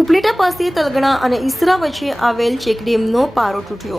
ઉપલેટા પાસે તલગણા અને ઈસરા વચ્ચે આવેલ ચેકડેમનો પારો તૂટ્યો.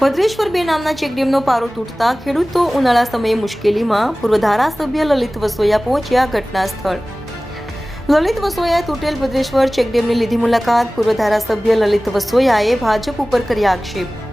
ભદ્રેશ્વર બે નામના ચેકડેમનો પારો તૂટતા ખેડૂતો ઉનાળા સમયે મુશ્કેલીમાં પૂર્વ ધારાસભ્ય લલિત વસોયા પહોંચ્યા ઘટના સ્થળ લલિત વસોયાએ તૂટેલ ભદ્રેશ્વર ચેકડેમની લીધી મુલાકાત. પૂર્વ ધારાસભ્ય લલિત વસોયાએ ભાજપ ઉપર કર્યા આક્ષેપ.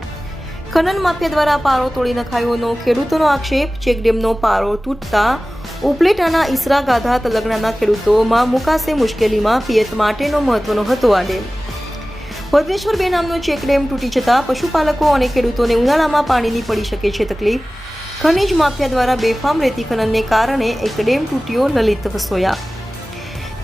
ખનન માફિયા દ્વારા પારો તોડી નખાયોનો ખેડૂતોનો આક્ષેપ ચેકડેમનો પારો તૂટતા ઉપલેટાના ઈસરા ગાધા તલગણાના ખેડૂતોમાં મુકાશે મુશ્કેલીમાં પિયત માટેનો મહત્વનો હતો આ ડેમ. ભદ્રેશ્વર બે નામનો ચેકડેમ તૂટી જતાં પશુપાલકો અને ખેડૂતોને ઉનાળામાં પાણીની પડી શકે છે તકલીફ. ખનીજ માફિયા દ્વારા બેફામ રેતી ખનનને કારણે એક ડેમ તૂટ્યો, લલિત વસોયા.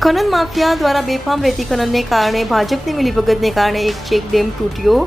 ખનન માફિયા દ્વારા બેફામ રેતી ખનનને કારણે ભાજપની મિલીભગતને કારણે એક ચેક ડેમ તૂટ્યો.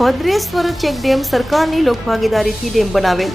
ભદ્રેશ્વર ચેક ડેમ સરકારની લોકભાગીદારીથી ડેમ બનાવેલ.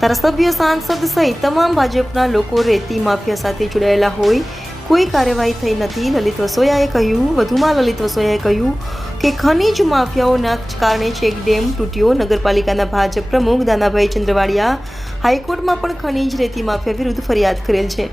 ધારાસભ્ય સાંસદ સહિત તમામ ભાજપના લોકો રેતી માફિયા સાથે જોડાયેલા હોય, કોઈ કાર્યવાહી થઈ નથી. લલિત વસોયાએ કહ્યું, વધુમાં લલિત વસોયાએ કહ્યું કે ખનીજ માફિયાઓના કારણે ચેક ડેમ તૂટ્યો. નગરપાલિકાના ભાજપ પ્રમુખ દાનાભાઈ ચંદ્રવાડિયા હાઈકોર્ટમાં પણ ખનીજ રેતી માફિયા વિરુદ્ધ ફરિયાદ કરેલ છે.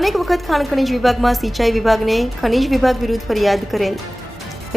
અનેક વખત ખાણ ખનીજ વિભાગમાં સિંચાઈ વિભાગને ખનીજ વિભાગ વિરુદ્ધ ફરિયાદ કરેલ.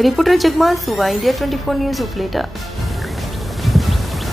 રિપોર્ટર જગમાં સુવા India twenty four news Upleta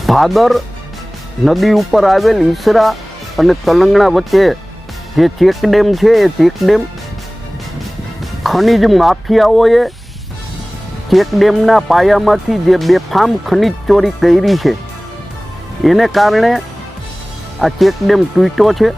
Bhadar નદી ઉપર આવેલ ઈસરા અને તલંગણા વચ્ચે જે ચેકડેમ છે, એ ચેકડેમ ખનિજ માફિયાઓએ ચેકડેમના પાયામાંથી જે બેફામ ખનિજ ચોરી કરી છે. એને કારણે આ ચેકડેમ તૂટ્યો છે.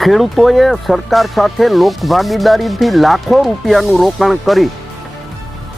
ખેડૂતોએ સરકાર સાથે લોકભાગીદારીથી લાખો રૂપિયાનું રોકાણ કરી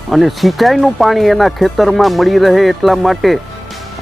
અને સિંચાઈનું પાણી એના ખેતરમાં મળી રહે એટલા માટે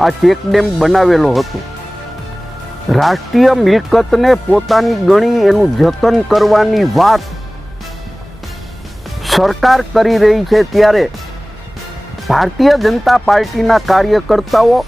આ ચેકડેમ બનાવેલો હતો. રાષ્ટ્રીય મિલકતને પોતાની ગણી એનું જતન કરવાની વાત સરકાર કરી રહી છે ત્યારે ભારતીય જનતા પાર્ટીના કાર્યકર્તાઓ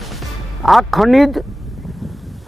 આ ખનિજ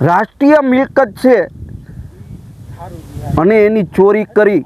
રાષ્ટ્રીય મિલકત છે અને એની ચોરી કરી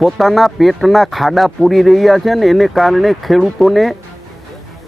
પોતાના પેટના ખાડા પૂરી રહ્યા છે ને એને કારણે ખેડૂતોને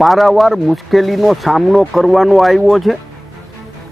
પારાવાર મુશ્કેલીનો સામનો કરવાનો આવ્યો છે.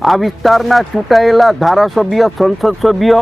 આ વિસ્તારના ચૂંટાયેલા ધારાસભ્ય, સંસદ સભ્ય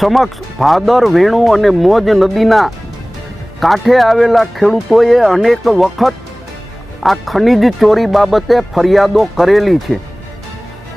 સમક્ષ ભાદર, વેણુ અને મોજ નદીના કાંઠે આવેલા ખેડૂતોએ અનેક વખત આ ખનિજ ચોરી બાબતે ફરિયાદો કરેલી છે.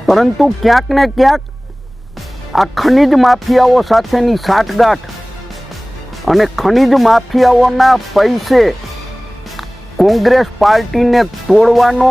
પરંતુ ક્યાંક ને ક્યાંક આ ખનિજ માફિયાઓ સાથેની સાંઠગાંઠ અને ખનિજ માફિયાઓના પૈસે કોંગ્રેસ પાર્ટીને તોડવાનો,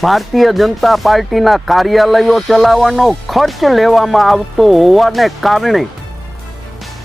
ભારતીય જનતા પાર્ટીના કાર્યાલયો ચલાવવાનો ખર્ચ લેવામાં આવતો હોવાને કારણે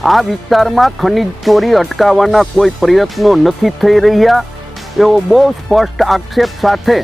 આ વિસ્તારમાં ખનિજ ચોરી અટકાવવાના કોઈ પ્રયત્નો નથી થઈ રહ્યા, એવો બહુ સ્પષ્ટ આક્ષેપ સાથે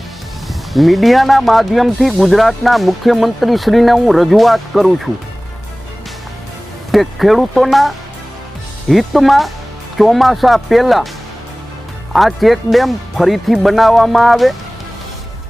મીડિયાના માધ્યમથી ગુજરાતના મુખ્યમંત્રીશ્રીને હું રજૂઆત કરું છું કે ખેડૂતોના હિતમાં ચોમાસા પહેલાં આ ચેકડેમ ફરીથી બનાવવામાં આવે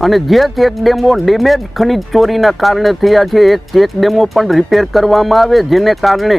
અને જે ચેકડેમો ડેમેજ ખનિજ ચોરીના કારણે થયા છે, એ ચેકડેમો પણ રિપેર કરવામાં આવે, જેને કારણે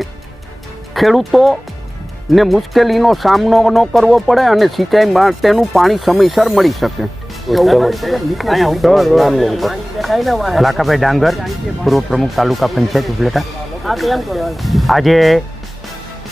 ખેડૂતોને મુશ્કેલીનો સામનો ન કરવો પડે અને સિંચાઈ માટેનું પાણી સમયસર મળી શકે. લાખાભાઈ ડાંગર, પૂર્વ પ્રમુખ તાલુકા પંચાયત ઉપલેટા. આજે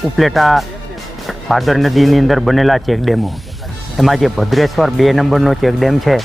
ઉપલેટા ભાદર નદીની અંદર બનેલા ચેકડેમો. એમાં જે ભદ્રેશ્વર બે નંબરનો ચેકડેમ છે,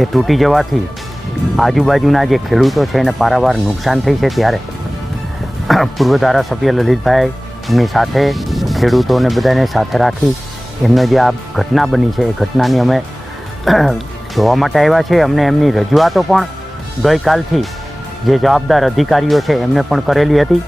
એ તૂટી જવાથી આજુબાજુના જે ખેડૂતો છે, એને પારાવાર નુકસાન થઈ છે ત્યારે. પૂર્વ ધારાસભ્ય લલિતભાઈ એમની સાથે ખેડૂતોને બધાને સાથે રાખી એમનો જે આ ઘટના બની છે, એ ઘટનાની અમે જોવા માટે આવ્યા છે. અમને એમની રજૂઆતો પણ ગઈકાલથી જે જવાબદાર અધિકારીઓ છે, એમને પણ કરેલી હતી.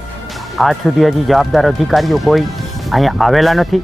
આજ સુધી હજી જવાબદાર અધિકારીઓ કોઈ અહીંયા આવેલા નથી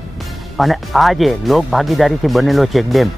અને આ જે લોક ભાગીદારીથી બનેલો ચેકડેમ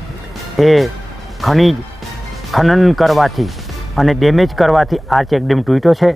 એ ખનિજ ખનન કરવાથી અને ડેમેજ કરવાથી આ ચેકડેમ તૂટ્યો છે,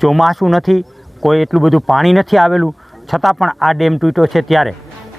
ચોમાસું નથી, કોઈ એટલું બધું પાણી નથી આવેલું, છતાં પણ આ ડેમ તૂટ્યો છે ત્યારે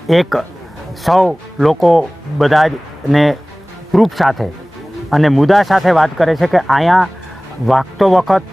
એક સૌ લોકો બધા જ ને પ્રૂફ સાથે અને મુદ્દા સાથે વાત કરે છે કે અહીંયા વાગતો વખત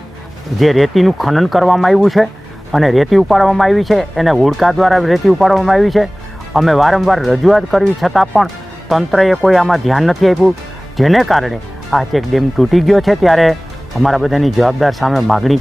જે રેતીનું ખનન કરવામાં આવ્યું છે અને રેતી ઉપાડવામાં આવી છે. એને હુડકા દ્વારા રેતી ઉપાડવામાં આવી છે. અમે વારંવાર રજૂઆત કરવી છતાં પણ તંત્રએ કોઈ આમાં ધ્યાન નથી આપ્યું. જેને કારણે આ ચેક ડેમ તૂટી ગયો છે ત્યારે અમારા બધાની જવાબદાર સામે માગણી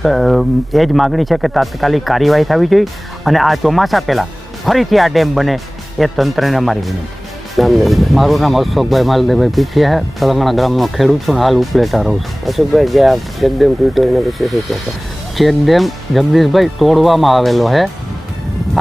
એ જ માગણી છે કે તાત્કાલિક કાર્યવાહી થવી જોઈએ અને આ ચોમાસા પહેલાં ફરીથી આ ડેમ બને એ તંત્રને અમારી વિનંતી. નહીં મારું નામ અશોકભાઈ માલદેવભાઈ પીઠિયા છે. તેલંગાણા ગ્રામનો ખેડૂત છું હાલ ઉપલેટા રહું છું. અશોકભાઈ જે આ ચેકડેમ તૂટ્યો એના વિશે શું કહેશો? ચેક ડેમ જગદીશભાઈ તોડવામાં આવેલો છે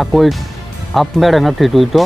આ કોઈ આપમેળે નથી તૂટ્યો.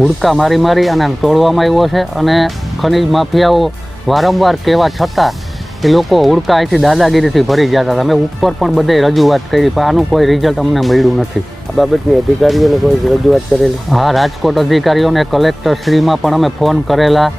હુડકા મારી મારી અને તોડવામાં આવ્યો છે અને ખનિજ માફિયાઓ વારંવાર કહેવા છતાં એ લોકો હુડકા અહીંથી દાદાગીરીથી ભરી જતા હતા. અમે ઉપર પણ બધે રજૂઆત કરી પણ આનું કોઈ રિઝલ્ટ અમને મળ્યું નથી. આ બાબતની અધિકારીઓને કોઈ રજૂઆત કરેલી? હા રાજકોટ અધિકારીઓને કલેક્ટર શ્રીમાં પણ અમે ફોન કરેલા.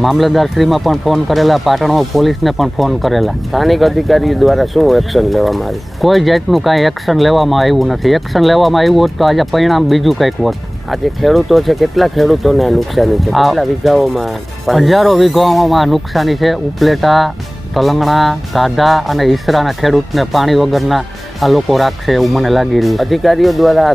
મામલતદાર શ્રીમાં પણ ફોન કરેલા પાટણમાં પોલીસને પણ ફોન કરેલા. સ્થાનિક અધિકારીઓ દ્વારા શું એક્શન લેવામાં આવી? કોઈ જાતનું કાંઈ એક્શન લેવામાં આવ્યું નથી. એક્શન લેવામાં આવ્યું હોત તો આજે પરિણામ બીજું કંઈક હોત. આજે ખેડૂતો છે કેટલા ખેડૂતોને નુકસાની છે? કેટલા વીઘાઓમાં હજારો વીઘાઓમાં નુકસાની છે. ઉપલેટા તલંગણા કાધા અને ઈસરાના ખેડૂતને પાણી વગરના આ લોકો રાખશે એવું મને લાગી રહ્યું અધિકારીઓ દ્વારા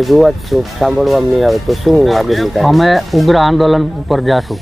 રજૂઆત શું? સાંભળવામાં નહીં આવે તો શું અમે ઉગ્ર આંદોલન ઉપર જાશું.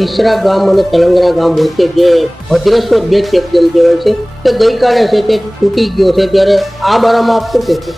ઈસરા ગામ અને તલંગરા ગામ વચ્ચે જે ભદ્રેશ્વર બે ચેકડેમ કહેવાય છે, તે ગઈકાલે છે તે તૂટી ગયો છે. ત્યારે આ બારામાં આપ શું કહેશો?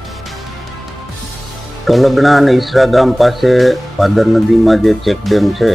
તલગણા અને ઈસરા ગામ પાસે ભાદર નદીમાં જે ચેકડેમ છે,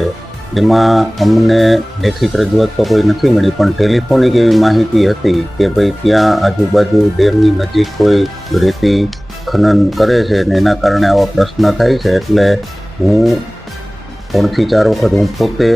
એમાં અમને લેખિત રજૂઆત તો કોઈ નથી મળી, પણ ટેલિફોનિક એવી માહિતી હતી કે ભાઈ ત્યાં આજુબાજુ ડેમની નજીક કોઈ રેતી ખનન કરે છે ને એના કારણે આવા પ્રશ્ન થાય છે. એટલે હું ત્રણથી ચાર વખત હું પોતે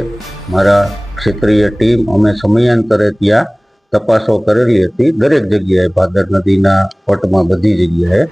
મારા ક્ષેત્રીય ટીમ અમે સમયાંતરે ત્યાં તપાસો કરેલી હતી. દરેક જગ્યાએ ભાદર નદીના પટમાં બધી જગ્યાએ.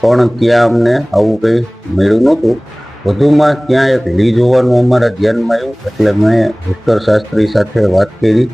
પણ ત્યાં અમને આવું કંઈ મળ્યું નહોતું. વધુમાં ત્યાં એક લીજ હોવાનું અમારા ધ્યાનમાં આવ્યું, એટલે મેં ભૂસ્તર શાસ્ત્રી સાથે વાત કરી.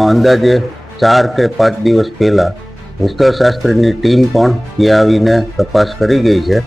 અંદાજે ચાર કે પાંચ દિવસ પહેલાં ભૂસ્તર શાસ્ત્રીની ટીમ પણ ત્યાં આવીને તપાસ કરી ગઈ છે.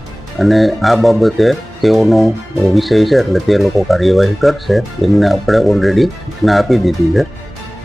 અને આ બાબતે તેઓનો વિષય છે એટલે તે લોકો કાર્યવાહી કરશે. એમને આપણે ઓલરેડી સૂચના આપી દીધી છે.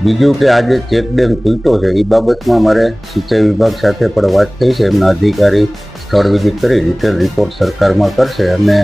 બીજું કે આજે ચેક ડેમ તૂટ્યો છે એ બાબતમાં મારે સિંચાઈ વિભાગ સાથે પણ વાત થઈ છે. એમના અધિકારી સ્થળ વિઝિટ કરી ડિટેલ રિપોર્ટ સરકારમાં કરશે અને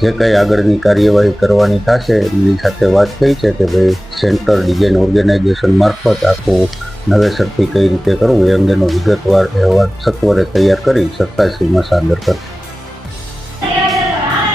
જે કંઈ આગળની કાર્યવાહી કરવાની થશે, એમની સાથે વાત થઈ છે કે ભાઈ સેન્ટર ડિઝાઇન ઓર્ગેનાઇઝેશન મારફત આખું નવેસરથી કઈ રીતે કરવું, એ અંગેનો વિગતવાર અહેવાલ સત્વરે તૈયાર કરી સત્તાશ્રીમાં સાદર કરશે.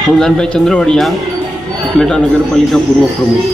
હું દાનભાઈ ચંદ્રવડિયા ઉપલેટા નગરપાલિકા પૂર્વ પ્રમુખ.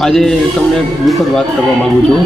આજે તમને એક દુઃખદ વાત કરવા માગું છું.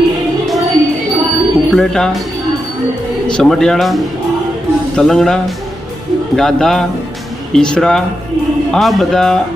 ઉપલેટા, સમઢિયાળા, તલંગણા, ગાધા, ઈસરા, આ બધા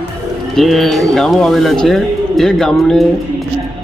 જે ગામો આવેલા છે, એ ગામને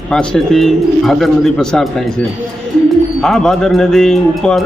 પાસેથી ભાદર નદી પસાર થાય છે. આ ભાદર નદી ઉપર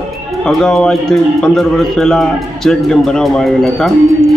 અગાઉ આજથી પંદર વર્ષ પહેલાં ચેક ડેમ બનાવવામાં આવેલા હતા.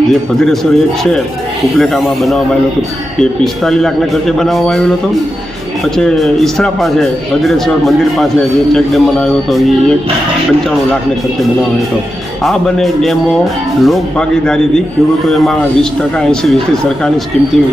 જે ભદ્રેશ્વર એક છે, ઉપલેટામાં બનાવવામાં આવેલો હતો. એ પિસ્તાલીસ લાખના ખર્ચે બનાવવામાં આવેલો હતો. પછી ઈસરા પાસે, ભદ્રેશ્વર મંદિર પાસે જે ચેક ડેમ બનાવ્યો હતો, એ એક પંચાણું લાખને ખર્ચે બનાવ્યો હતો. આ બંને ડેમો લોક ભાગીદારીથી ખેડૂતો એમાં વીસ ટકા એંસી વીસથી સરકારની સ્કીમથી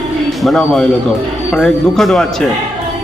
બનાવવામાં આવેલો હતો. પણ એક દુઃખદ વાત છે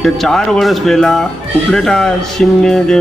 કે ચાર વર્ષ પહેલાં ઉપલેટા સીમને જે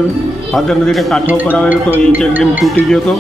ભાદર નદીને કાંઠો પર આવેલો હતો, એ ચેકડેમ તૂટી ગયો હતો.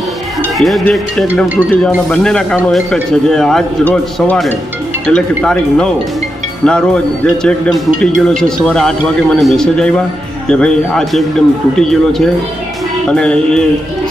એ જ એક ચેકડેમ તૂટી જવાના બંનેના કારણો એક જ છે, જે આજ રોજ સવારે, એટલે કે તારીખ નવ ના રોજ જે ચેકડેમ તૂટી ગયેલો છે, સવારે આઠ વાગે મને મેસેજ આવ્યા કે ભાઈ આ ચેકડેમ તૂટી ગયેલો છે. અને એ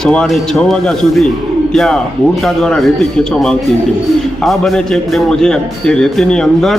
સવારે છ વાગ્યા સુધી ત્યાં હુડકા દ્વારા રેતી ખેંચવામાં આવતી હતી. આ બંને ચેક ડેમો છે એ રેતીની અંદર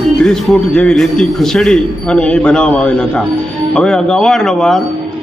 ત્રીસ ફૂટ જેવી રેતી ખસેડી અને એ બનાવવામાં આવેલા હતા. હવે અવારનવાર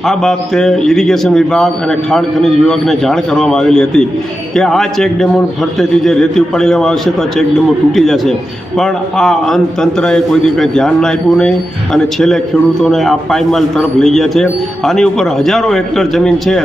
આ બાબતે ઇરિગેશન વિભાગ અને ખાણ ખનિજ વિભાગને જાણ કરવામાં આવેલી હતી કે આ ચેક ડેમો ફરતેથી જે રેતી ઉપાડી લેવામાં આવશે તો ચેક ડેમો તૂટી જશે. પણ આ અંત તંત્રએ કોઈ ધ્યાન ના આપ્યું નહીં અને છેલ્લે ખેડૂતોને આ પાયમાલ તરફ લઈ ગયા છે. આની ઉપર હજારો હેક્ટર જમીન છે.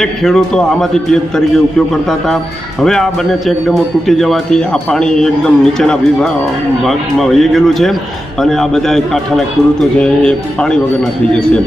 એક ખેડૂતો આમાંથી પિયત તરીકે ઉપયોગ કરતા હતા. હવે આ બંને ચેક ડેમો તૂટી જવાથી આ પાણી એકદમ નીચેના ભાગમાં વહી ગયેલું છે અને આ બધા કાંઠાના ખેડૂતો છે એ પાણી વગરના થઈ જશે.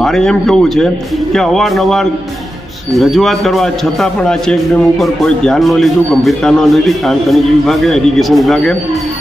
મારે એમ કહેવું છે કે અવારનવાર રજૂઆત કરવા છતાં પણ આ ચેક ડેમ ઉપર કોઈ ધ્યાન ન લીધું ગંભીરતા ન લીધી ખાણ ખનિજ વિભાગે ઇરિગેશન વિભાગે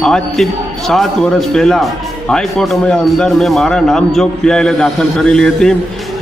આજથી સાત વર્ષ પહેલાં હાઈકોર્ટ અમે અંદર મેં મારા નામજોગ પીઆઈએલે દાખલ કરેલી હતી.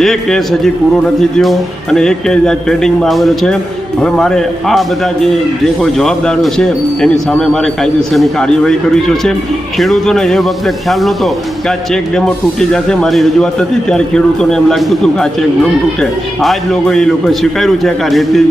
એ કેસ હજી પૂરો નથી થયો અને એ કેસ આજ પેન્ડિંગમાં આવેલો છે. હવે મારે આ બધા જે જે કોઈ જવાબદારો છે, એની સામે મારે કાયદેસરની કાર્યવાહી કરવી છે. ખેડૂતોને એ વખતે ખ્યાલ નહોતો કે આ ચેક ડેમો તૂટી જશે. મારી રજૂઆત હતી ત્યારે ખેડૂતોને એમ લાગતું હતું કે આ ચેક ડેમ તૂટે. આ જ લોકો એ લોકોએ સ્વીકાર્યું છે કે આ રેતી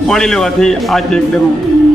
ઉપાડી લેવાથી આ ચેક ડેમ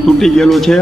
તૂટી ગયેલો છે.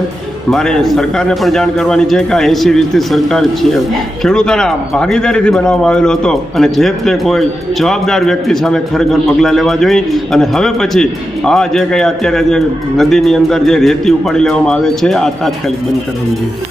મારે સરકારને પણ જાણ કરવાની છે કે આ એંસી વીસથી સરકાર છે, ખેડૂતોના ભાગીદારીથી બનાવવામાં આવેલો હતો અને જે તે કોઈ જવાબદાર વ્યક્તિ સામે ખરેખર પગલાં લેવા જોઈએ. અને હવે પછી આ જે કંઈ અત્યારે જે નદીની અંદર જે રેતી ઉપાડી લેવામાં આવે છે, આ તાત્કાલિક બંધ કરવું જોઈએ.